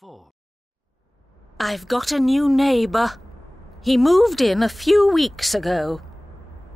Four. I've got a new neighbour. He moved in a few weeks ago.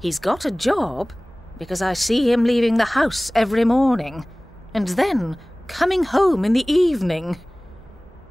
He's got a job because I see him leaving the house every morning and then coming home in the evening.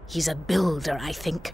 He's a builder, I think.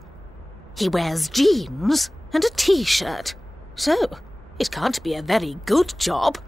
He wears jeans and a t shirt, so it can't be a very good job.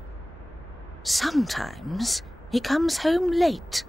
Sometimes he comes home late.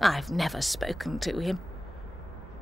I've never spoken to him.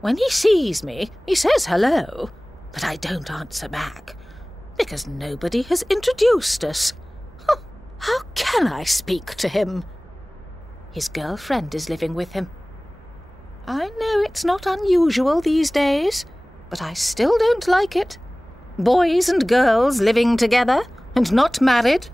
When he sees me, he says hello, but I don't answer back because nobody has introduced us. How can I speak to him? His girlfriend is living with him. I know it's not unusual these days, but I still don't like it. Boys and girls living together and not married.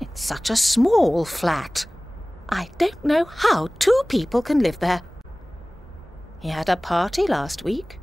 It's such a small flat. I don't know how two people can live there. He had a party last week.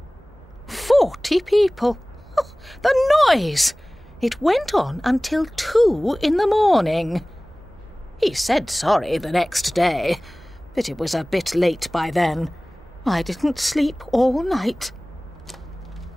Forty people. The noise! It went on until two in the morning. He said sorry the next day, but it was a bit late by then. I didn't sleep all night.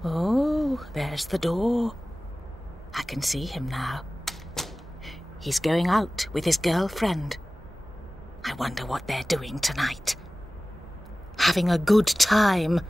Oh, there's the door. I can see him now. He's going out with his girlfriend. I wonder what they're doing tonight. Having a good time.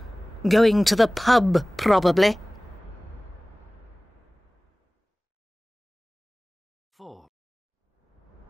Going to the pub, probably. Four.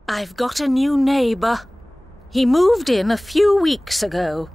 I've got a new neighbour. He moved in a few weeks ago.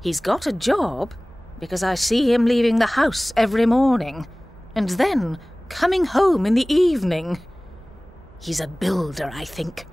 He's got a job because I see him leaving the house every morning and then coming home in the evening. He's a builder, I think.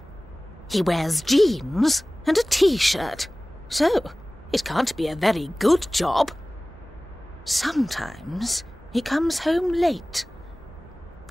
He wears jeans and a t shirt, so it can't be a very good job. Sometimes he comes home late.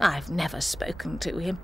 I've never spoken to him.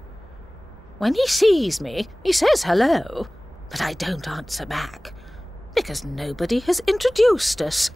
When he sees me, he says hello, but I don't answer back because nobody has introduced us.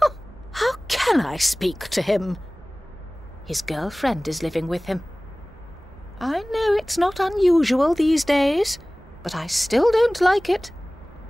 Huh, How can I speak to him? His girlfriend is living with him. I know it's not unusual these days, but I still don't like it.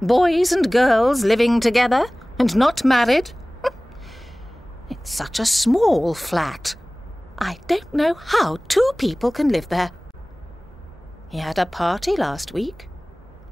Boys and girls living together and not married. It's such a small flat. I don't know how two people can live there. He had a party last week.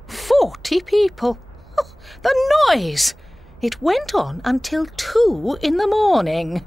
Forty people. The noise! It went on until two in the morning.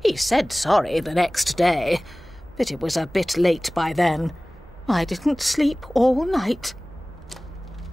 He said sorry the next day, but it was a bit late by then. I didn't sleep all night.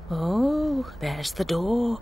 Oh, there's the door.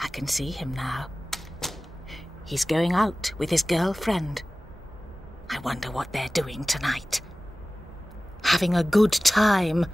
I can see him now. He's going out with his girlfriend. I wonder what they're doing tonight. Having a good time.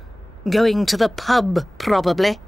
Going to the pub, probably.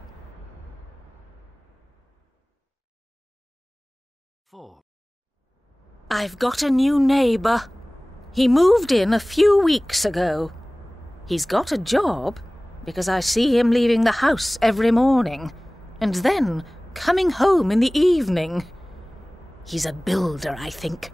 Four. I've got a new neighbour. He moved in a few weeks ago. He's got a job because I see him leaving the house every morning and then coming home in the evening. He's a builder, I think.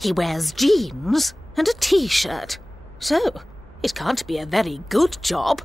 He wears jeans and a t shirt, so it can't be a very good job.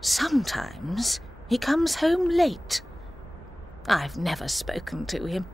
Sometimes he comes home late. I've never spoken to him.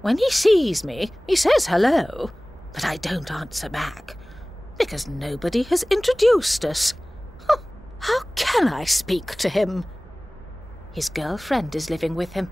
When he sees me, he says hello, but I don't answer back because nobody has introduced us. How can I speak to him? His girlfriend is living with him.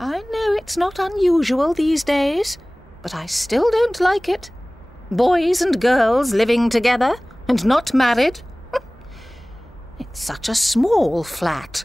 I know it's not unusual these days, but I still don't like it. Boys and girls living together and not married. It's such a small flat.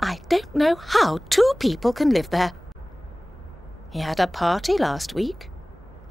I don't know how two people can live there. He had a party last week.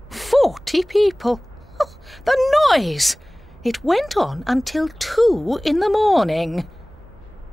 Forty people. The noise! It went on until two in the morning.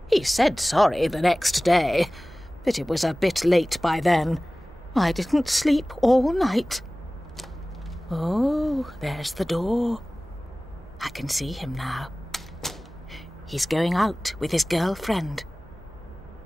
He said sorry the next day, but it was a bit late by then. I didn't sleep all night. Oh, there's the door. I can see him now. He's going out with his girlfriend.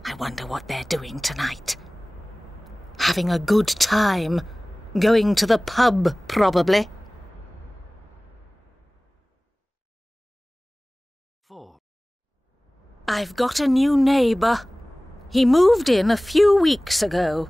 I wonder what they're doing tonight. Having a good time. Going to the pub, probably. Four. I've got a new neighbour. He moved in a few weeks ago.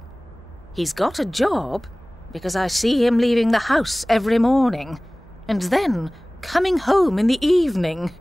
He's got a job because I see him leaving the house every morning and then coming home in the evening.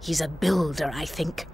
He's a builder, I think.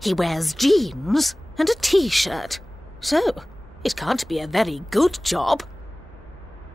He wears jeans and a t shirt, so it can't be a very good job.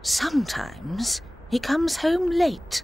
Sometimes he comes home late.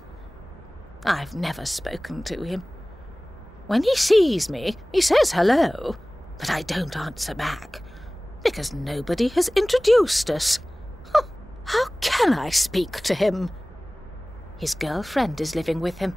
I've never spoken to him. When he sees me, he says hello, but I don't answer back because nobody has introduced us. How can I speak to him? His girlfriend is living with him.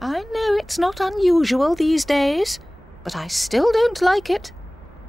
I know it's not unusual these days, but I still don't like it.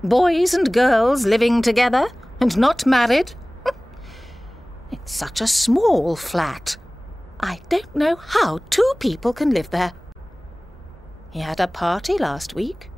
Boys and girls living together and not married. it's such a small flat. I don't know how two people can live there. He had a party last week.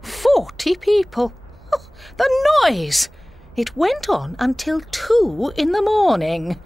Forty people. the noise! It went on until two in the morning.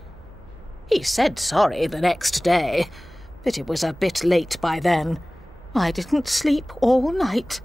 He said sorry the next day, but it was a bit late by then. I didn't sleep all night.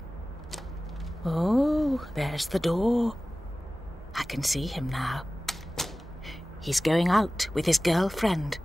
Oh, there's the door. I can see him now. He's going out with his girlfriend.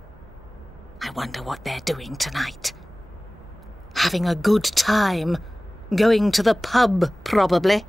I wonder what they're doing tonight. Having a good time. Going to the pub, probably.